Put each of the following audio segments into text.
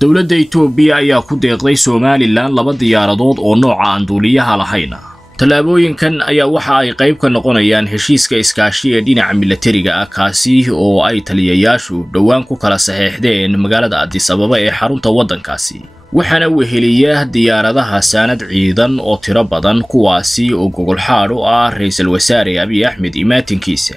dowladda itoobiya ayaa ku deeqday somalilan laba diyaaradood oo nooca aan duuliyaha lahayn. Ah tallaabooyinkan ayaa waxa ay qayb ka noqonayaan heshiiska iskaashi ee dhinaca milatariga ah kaasi oo ay taliyayaashu dhowaan ku kala saxeexdeen magaalada adis ababa ee xarunta waddankaasi waxaana weheliya diyaaradaha saanad ciidan oo tiro badan kuwaasi oo gogolxaadh u ah ra'iisul wasaare abiy axmed imaatinkiisa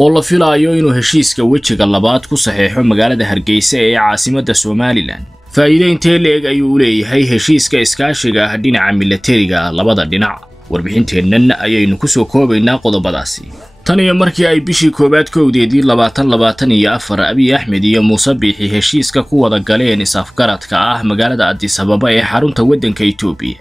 oo la filaayo inuu heshiiska wejiga labaad ku saxeexo magaalada hargeysa ee caasimadda somalilan faa'iide intee la-eg ayuu u leeyahay? Heshiiska iskaashiga ah dhinaca milatariga labada dhinac. Warbixinteennan ayaynu ku soo koobaynaa qodobadaasi tan iyo markii ay bishii koowaad kowdeedii labaatan labaatan iyo afar abiy axmed iyo muuse biixi heshiiska ku wada galeen is-afgaradka ah magaalada adis ababa ee xarunta waddanka itoobiya.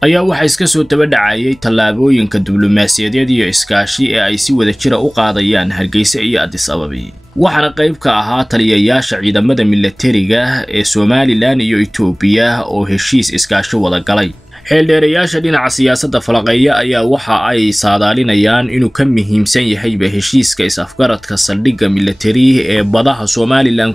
Ayaa waxaa iska soo daba dhacayay tallaabooyinka diblomaasiyadeed iyo iskaashi ee ay si wada jira u qaadayaan hargeysa iyo adis ababi waxaana qayb ka ahaa taliyayaasha ciidamada milatariga ee somalilan iyo itoobiya oo heshiis iskaashi wada galay. Xeeldheerayaasha dhinaca siyaasadda falaqeeya ayaa waxa ay saadaalinayaan inuu ka muhiimsan yahayba heshiiska is-afgaradka saldhigga milatari ee badaha somalilan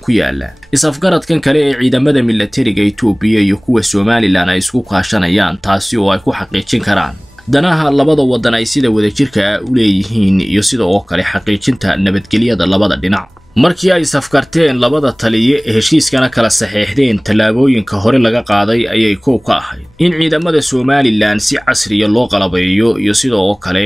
ku yaalla is-afgaradkan kale ee ciidamada milatariga itoobiya iyo kuwa somalilan ay isku kaashanayaan taasi oo ay ku xaqiijin karaan danaha labada waddan ay sida wadajirka ah u leeyihiin iyo sida oo kale xaqiijinta nabadgelyada labada dhinac. Markii ay safkarteen labada taliye heshiiskana kala saxeexdeen tallaabooyinka hore laga qaaday ayay koow ka ahayd. In ciidamada somalilan si casriya loo qalabeeyo iyo sida oo kale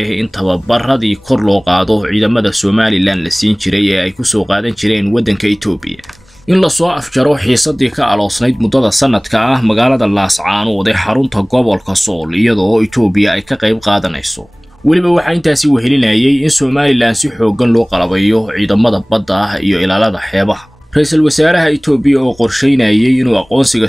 in tababaradii kor loo qaado ciidamada somalilan la siin jiray ee ay ku soo qaadan jireen waddanka itoobiya in la soo afjaro xiisadii ka aloosnayd muddada sanadka ah magaalada laascaanood ee xarunta gobolka sool iyadoo itoobiya ay ka qayb qaadanayso. Weliba waxaa intaasi wehelinayay in somalilan si xooggan loo qalabayo ciidamada badda ah iyo ilaalada xeebaha. Ra'iisul wasaaraha itoobiya oo qorshaynayay inuu aqoonsiga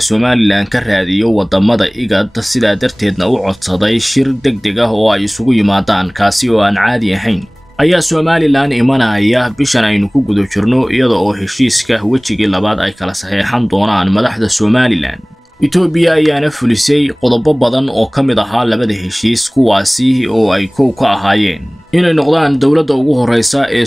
somalilan ka raadiyo waddamada igad sidaa darteedna u codsaday shir deg deg ah oo ay isugu yimaadaan kaasi oo aan caadi ahayn ayaa somalilan imanaya bishan aynu ku guda jirno iyada oo heshiiska wejigii labaad ay kala saxeexan doonaan madaxda somalilan. Itoobiya ayaana fulisay qodobo badan oo ka mid ahaa labada heshiis kuwaasi oo ay kow ka ahaayeen. Inay noqdaan dowladda ugu horreysa ee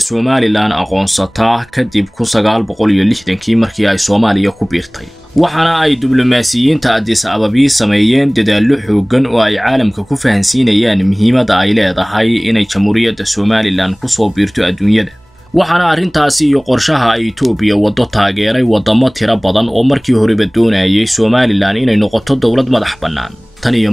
somalilan aqoonsataa kadib kun sagaal boqol iyo lixdankii markii ay soomaaliya ku biirtay waxaana ay diblomaasiyiinta adis ababii sameeyeen dadaallo xooggan oo ay caalamka ku fahansiinayaan muhiimadda ay leedahay inay jamhuuriyadda somalilan ku soo biirto adduunyada. Waxaana arrintaasi iyo qorshaha ay itoobiya waddo taageeray waddamo tiro badan oo markii horeba doonayay somalilan inay noqoto dowlad madax bannaan. Tan iyo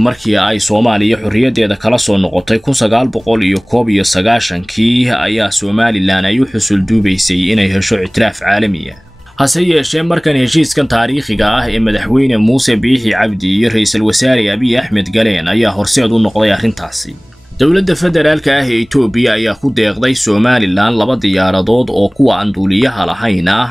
markii ay soomaaliya xorriyaddeeda kala soo noqotay kun sagaal boqol iyo koob iyo sagaashankii ayaa somalilan ay u xusul duubaysay inay hesho ictiraaf caalamiya hase yeeshee markan heshiiskan taariikhiga ah ee madaxweyne muuse biixi cabdi iyo ra'iisul wasaare abiy axmed galeen ayaa horseed u noqday arrintaasi. Dowladda federaalka ah ee itoobiya ayaa ku deeqday somalilan laba diyaaradood oo kuwa aan duuliyaha lahayn ah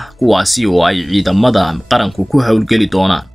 kuwaasi oo ay ciidamada qaranku ku howlgeli doonaan.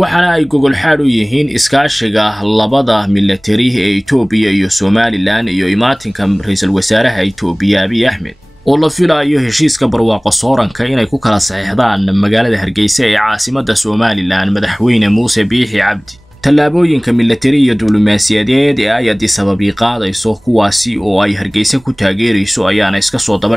Waxaana ay gogolxaadh u yihiin iskaashiga labada milatari ee itoobiya iyo somalilan iyo imaatinka ra'iisul wasaaraha itoobiya abiy axmed oo la filaayo heshiiska barwaaqo sooranka inay ku kala saxeexdaan magaalada hargeysa ee caasimadda somalilan madaxweyne muuse biixi cabdi. Tallaabooyinka milatari iyo diblomaasiyadeed ee ay adis ababii qaadayso kuwaasi oo ay hargeysa ku taageerayso ayaana iska soo daba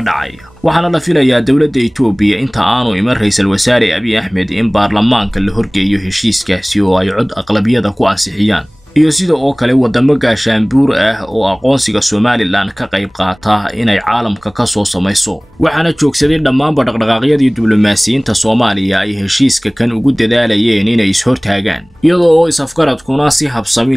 dhacaya waxaana la filayaa dowladda itoobiya inta aanu iman ra'iisul wasaare abiy axmed in baarlamaanka la horgeeyo heshiiskaasi oo ay cod aqlabiyada ku ansixiyaan iyo sida oo kale waddamo gaashaanbuur ah oo aqoonsiga somalilan ka qayb qaata inay caalamka ka soo samayso. Waxaana joogsaday dhammaanba dhaqdhaqaaqyadii diblomaasiyiinta soomaaliya ay heshiiska kan ugu dadaalayeen inay is-hortaagaan. Iyadoo oo is-afgaradkuna si habsami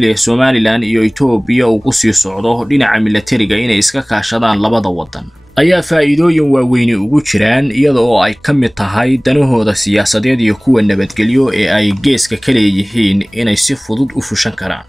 leh somalilan iyo itoobiya ugu sii socdo dhinaca milatariga inay iska kaashadaan labada waddan. Ayaa faa'iidooyin waaweyni ugu jiraan iyada oo ay ka mid tahay danahooda siyaasadeed iyo kuwa nabadgelyo ee ay geeska ka leeyihiin inay si fudud u fushan karaan